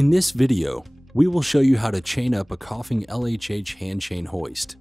In this video, we will show you how to chain up a Coffing LHH hand chain hoist.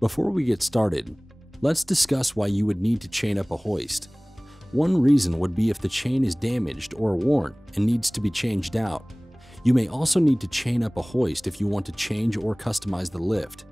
Before we get started, let's discuss why you would need to chain up a hoist. One reason would be if the chain is damaged or worn and needs to be changed out. You may also need to chain up a hoist if you want to change or customize the lift.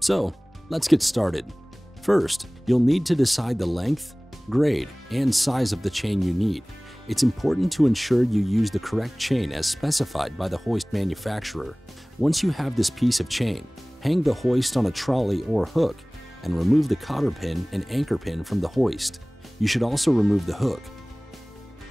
So, let's get started. First, you'll need to decide the length, grade, and size of the chain you need. It's important to ensure you use the correct chain as specified by the hoist manufacturer. Once you have this piece of chain, hang the hoist on a trolley or hook and remove the cotter pin and anchor pin from the hoist. You should also remove the hook.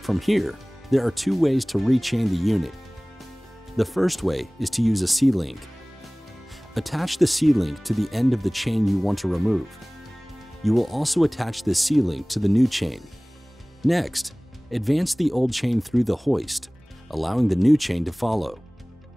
From here, there are two ways to rechain the unit. The first way is to use a C-link. Attach the C-link to the end of the chain you want to remove. You will also attach the C-link to the new chain. Next, advance the old chain through the hoist, allowing the new chain to follow.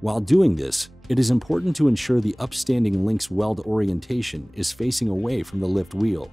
While doing this, it is important to ensure the upstanding link's weld orientation is facing away from the lift wheel.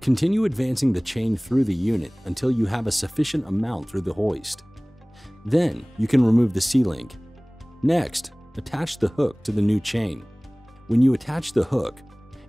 Continue advancing the chain through the unit until you have a sufficient amount through the hoist. Then, you can remove the C-link. Next, attach the hook to the new chain. When you attach the hook,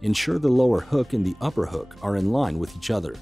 ensure the lower hook and the upper hook are in line with each other.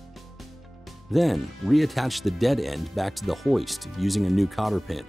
Then, reattach the dead end back to the hoist using a new cotter pin.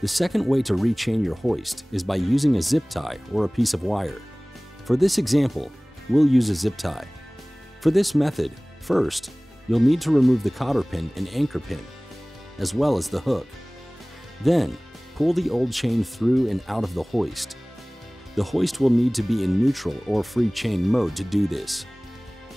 The second way to rechain your hoist is by using a zip tie or a piece of wire. For this example, we'll use a zip tie. For this method, first, you'll need to remove the cotter pin and anchor pin, as well as the hook. Then, pull the old chain through and out of the hoist. The hoist will need to be in neutral or free chain mode to do this.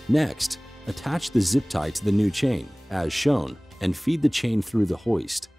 Next, attach the zip tie to the new chain, as shown, and feed the chain through the hoist.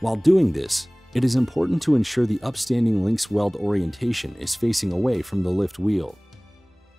While doing this, it is important to ensure the upstanding link's weld orientation is facing away from the lift wheel.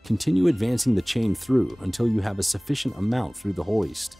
Continue advancing the chain through until you have a sufficient amount through the hoist.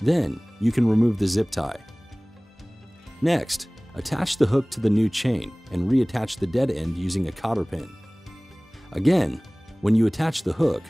Then, you can remove the zip tie. Next, attach the hook to the new chain and reattach the dead end using a cotter pin. Again, when you attach the hook,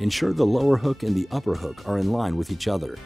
ensure the lower hook and the upper hook are in line with each other.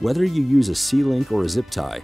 Whether you use a C-link or a zip tie,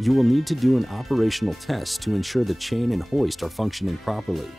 you will need to do an operational test to ensure the chain and hoist are functioning properly.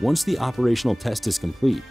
Once the operational test is complete,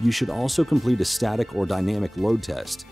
you should also complete a static or dynamic load test.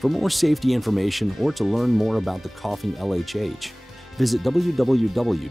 For more safety information or to learn more about the Coffing LHH, visit www.cmco.com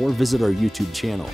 or visit our YouTube channel.